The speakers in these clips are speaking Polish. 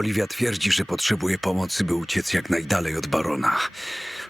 Oliwia twierdzi, że potrzebuje pomocy, by uciec jak najdalej od barona.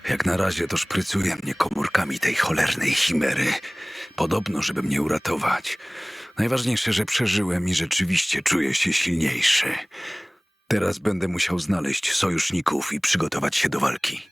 Jak na razie to szprycuje mnie komórkami tej cholernej chimery. Podobno, żeby mnie uratować. Najważniejsze, że przeżyłem i rzeczywiście czuję się silniejszy. Teraz będę musiał znaleźć sojuszników i przygotować się do walki.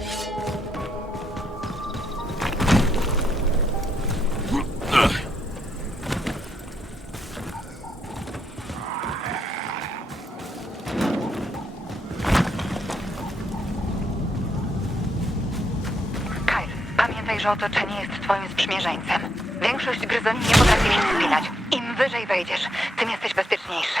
Że otoczenie jest twoim sprzymierzeńcem. Większość gryzoni nie potrafi się wspinać. Im wyżej wejdziesz, tym jesteś bezpieczniejszy.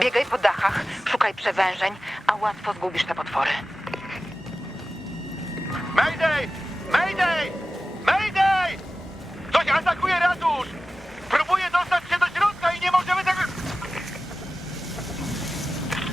Biegaj po dachach, szukaj przewężeń, a łatwo zgubisz te potwory. Mayday! Mayday! Mayday! Coś atakuje ratusz! Próbuje dostać się do środka i nie możemy tego...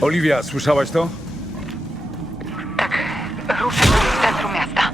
Oliwia, słyszałaś to? Tak, ruszę w centrum miasta.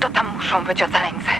To tam muszą być ocaleńcy.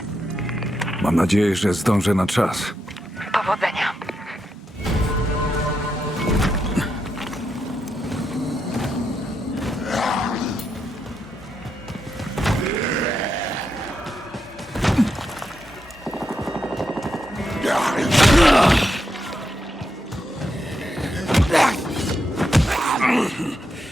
Mam nadzieję, że zdążę na czas. Powodzenia.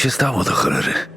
Się stało do cholery?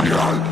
Imperial.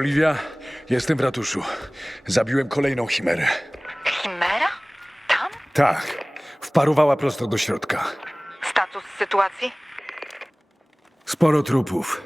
Oliwia, jestem w ratuszu. Zabiłem kolejną chimerę. Chimera? Tam? Tak, wparowała prosto do środka. Status sytuacji? Sporo trupów.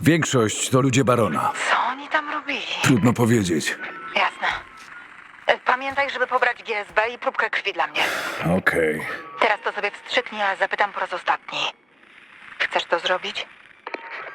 Większość to ludzie barona. Co oni tam robili? Trudno powiedzieć. Jasne. E, Pamiętaj, żeby pobrać GSB i próbkę krwi dla mnie. Okej. Teraz to sobie wstrzyknij, a zapytam po raz ostatni. Chcesz to zrobić?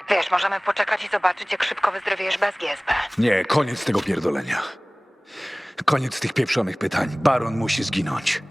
Wiesz, możemy poczekać i zobaczyć, jak szybko wyzdrowiejesz bez GSB. Nie, koniec tego pierdolenia. Koniec tych pieprzonych pytań. Baron musi zginąć.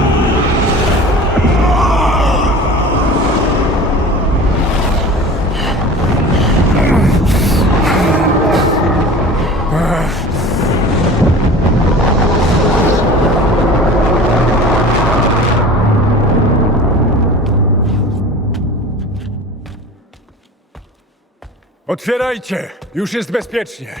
Otwierajcie! Już jest bezpiecznie.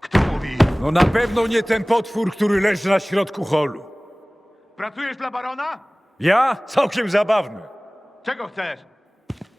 Kto mówi? No na pewno nie ten potwór, który leży na środku holu. Pracujesz dla barona? Ja? Całkiem zabawny. Czego chcesz?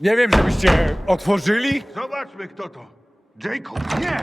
Nie wiem, żebyście otworzyli? Zobaczmy, kto to. Jacob, nie!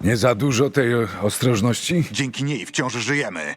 Nie za dużo tej e, ostrożności? Dzięki niej wciąż żyjemy.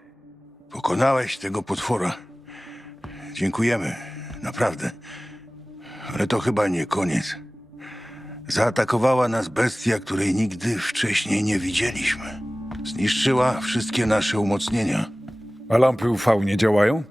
Pokonałeś tego potwora. Dziękujemy, naprawdę. Ale to chyba nie koniec. Zaatakowała nas bestia, której nigdy wcześniej nie widzieliśmy. Zniszczyła wszystkie nasze umocnienia. A lampy UV nie działają?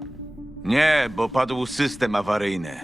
Nie, bo padł system awaryjny.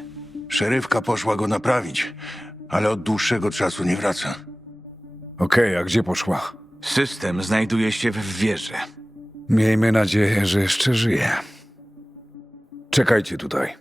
Szerywka poszła go naprawić, ale od dłuższego czasu nie wraca. Okej, a gdzie poszła? System znajduje się w wieży. Miejmy nadzieję, że jeszcze żyje. Czekajcie tutaj.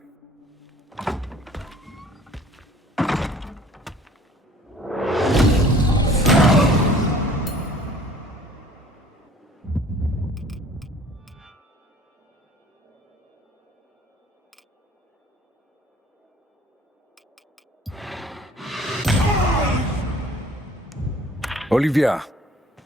Oliwia,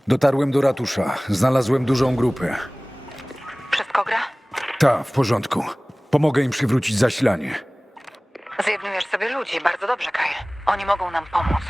dotarłem do ratusza. Znalazłem dużą grupę. Wszystko gra? Ta, w porządku. Pomogę im przywrócić zasilanie. Zjednujesz sobie ludzi. Bardzo dobrze, Kyle. Oni mogą nam pomóc.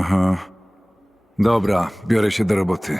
Aha. Dobra, biorę się do roboty.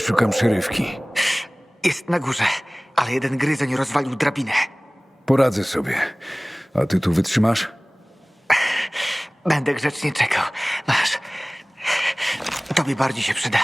Szukam szerywki. Jest na górze, ale jeden gryzoń rozwalił drabinę. Poradzę sobie. A ty tu wytrzymasz? Będę grzecznie czekał. Masz. Tobie bardziej się przyda.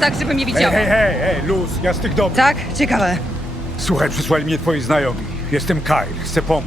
Tak, żeby mnie Hej, widziała. hej, hej, hej, luz, ja z tych dobrych. Tak? Ciekawe. Słuchaj, przysłali mnie twoi znajomi. Jestem Kyle, chcę pomóc.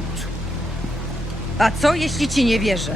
A co jeśli ci nie wierzę?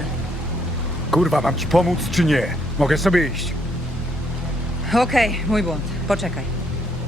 Kurwa, mam ci pomóc czy nie? Mogę sobie iść. Okej, mój błąd. Poczekaj.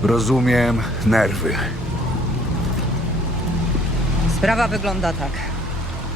Rozumiem nerwy. Sprawa wygląda tak.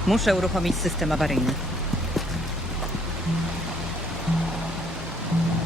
Muszę uruchomić system awaryjny.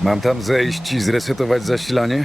Mam tam zejść i zresetować zasilanie?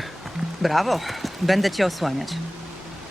Brawo. Będę cię osłaniać.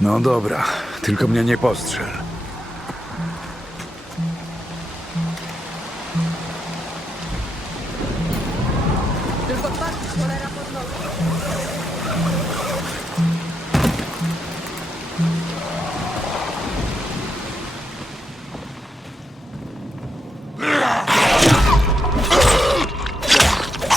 No dobra, tylko mnie nie postrzel.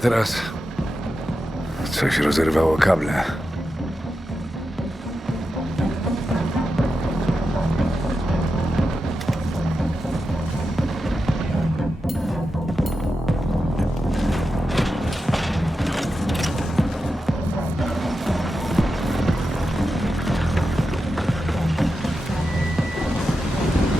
Teraz? Coś rozerwało kable.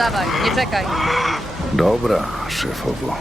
Dawaj, nie czekaj. Dobra, szefowo.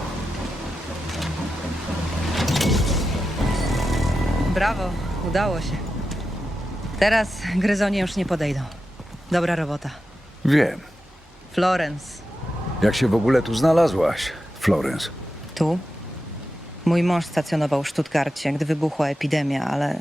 Brawo, udało się. Teraz gryzonie już nie podejdą. Dobra robota. Wiem. Florence, Jak się w ogóle tu znalazłaś, Florence? tu? Mój mąż stacjonował w Stuttgarcie, gdy wybuchła epidemia, ale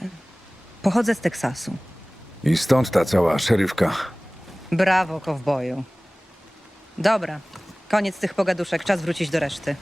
pochodzę z Teksasu. I stąd ta cała szerywka. Brawo, kowboju. Dobra, koniec tych pogaduszek, czas wrócić do reszty.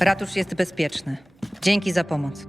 Ratusz jest bezpieczny. Dzięki za pomoc.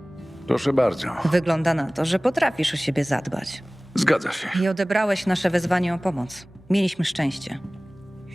Proszę bardzo. Wygląda na to, że potrafisz o siebie zadbać. Zgadza się. I odebrałeś nasze wezwanie o pomoc. Mieliśmy szczęście.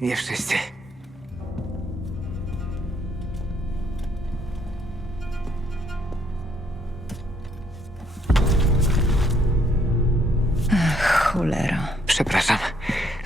Nie wszyscy.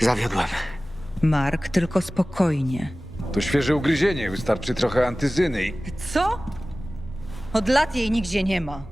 Zawiodłem. Mark, tylko spokojnie. To świeże ugryzienie, wystarczy trochę antyzyny i... Co? Od lat jej nigdzie nie ma.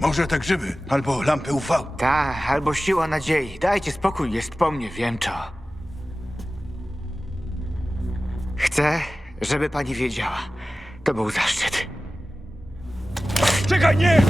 Może te grzyby, albo lampy UV. Ta, albo siła nadziei. Dajcie spokój, jest po mnie, wiem co. Chcę, żeby pani wiedziała. To był zaszczyt. Czekaj, nie!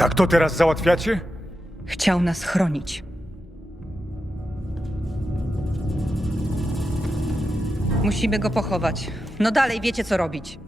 Tak to teraz załatwiacie? Chciał nas chronić. Musimy go pochować. No dalej wiecie, co robić.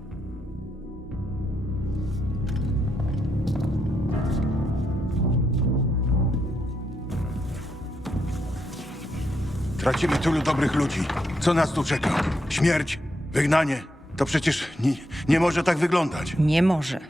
Tracimy tylu dobrych ludzi. Co nas tu czeka? Śmierć? Wygnanie? To przecież nie, nie może tak wyglądać. Nie może,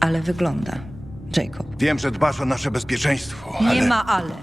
ale wygląda. Jacob. Wiem, że dbasz o nasze bezpieczeństwo, ale... Nie ma ale.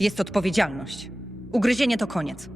Jest odpowiedzialność. Ugryzienie to koniec.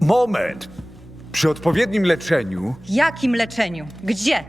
Moment! Przy odpowiednim leczeniu Jakim leczeniu? Gdzie?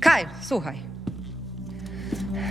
Kyle, słuchaj.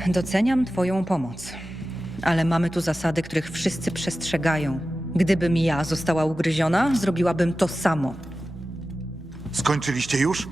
Doceniam Twoją pomoc, ale mamy tu zasady, których wszyscy przestrzegają. Gdybym ja została ugryziona, zrobiłabym to samo. Skończyliście już?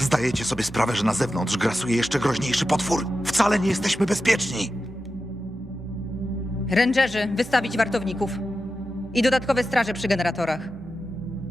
Zdajecie sobie sprawę, że na zewnątrz grasuje jeszcze groźniejszy potwór? Wcale nie jesteśmy bezpieczni! Rangerzy, wystawić wartowników. I dodatkowe straże przy generatorach.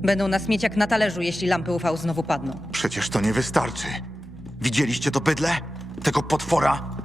Będą nas mieć jak na talerzu, jeśli lampy UV znowu padną. Przecież to nie wystarczy. Widzieliście to bydlę? Tego potwora?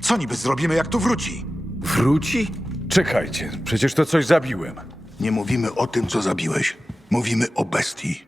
Co niby zrobimy, jak tu wróci? Wróci? Czekajcie, przecież to coś zabiłem. Nie mówimy o tym, co zabiłeś. Mówimy o bestii.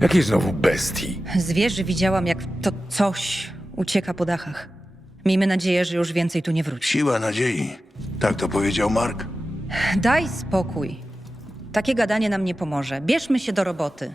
Jakiej znowu bestii? Z wieży widziałam, jak to coś ucieka po dachach. Miejmy nadzieję, że już więcej tu nie wróci. Siła nadziei. Tak to powiedział Mark. Daj spokój. Takie gadanie nam nie pomoże. Bierzmy się do roboty.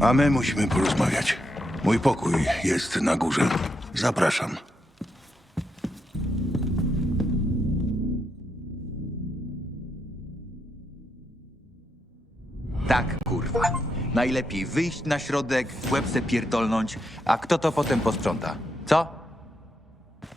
A my musimy porozmawiać. Mój pokój jest na górze. Zapraszam. Tak. Najlepiej wyjść na środek, w łeb se pierdolnąć, a kto to potem posprząta? Co?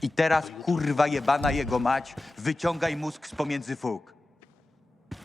I teraz, kurwa jebana jego mać, wyciągaj mózg z pomiędzy fug.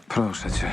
Proszę cię.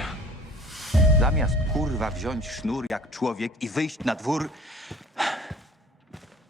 Zamiast kurwa wziąć sznur jak człowiek i wyjść na dwór,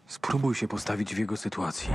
Spróbuj się postawić w jego sytuacji.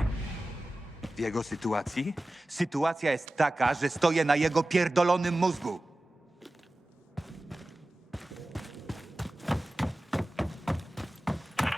w jego sytuacji, sytuacja jest taka, że stoję na jego pierdolonym mózgu.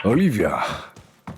Oliwia,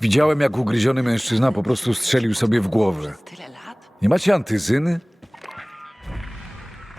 widziałem jak ugryziony mężczyzna po prostu strzelił sobie w głowę. Tyle lat? Nie macie antyzyny?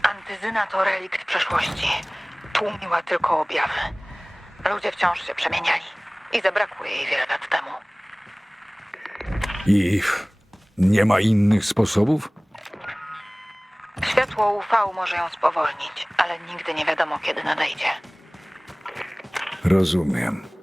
Antyzyna to relikt przeszłości. Tłumiła tylko objawy. Ludzie wciąż się przemieniali. I zabrakło jej wiele lat temu. I nie ma innych sposobów? Światło UV może ją spowolnić, ale nigdy nie wiadomo, kiedy nadejdzie. Rozumiem.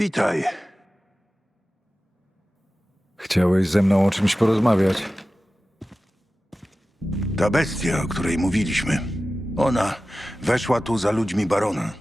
Witaj. Chciałeś ze mną o czymś porozmawiać? Ta bestia, o której mówiliśmy, ona weszła tu za ludźmi barona.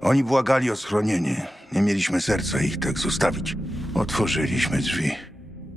Oni błagali o schronienie. Nie mieliśmy serca ich tak zostawić. Otworzyliśmy drzwi.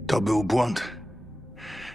To był błąd.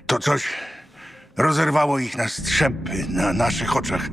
To coś rozerwało ich na strzępy na naszych oczach.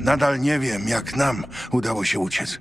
Nadal nie wiem, jak nam udało się uciec.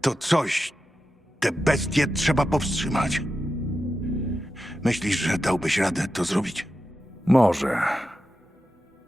To coś, te bestie trzeba powstrzymać. Myślisz, że dałbyś radę to zrobić? Może.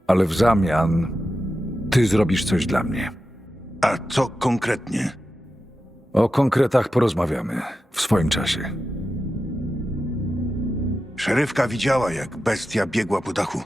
Ale w zamian ty zrobisz coś dla mnie. A co konkretnie? O konkretach porozmawiamy w swoim czasie. Szerywka widziała, jak bestia biegła po dachu.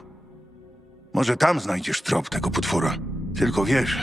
Może tam znajdziesz trop tego potwora. Tylko wiesz,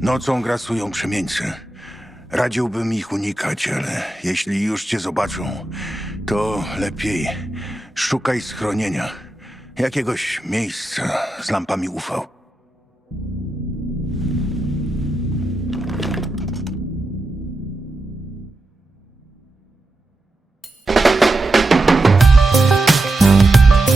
nocą grasują przemieńcy. Radziłbym ich unikać, ale jeśli już cię zobaczą, to lepiej szukaj schronienia. Jakiegoś miejsca z lampami UV.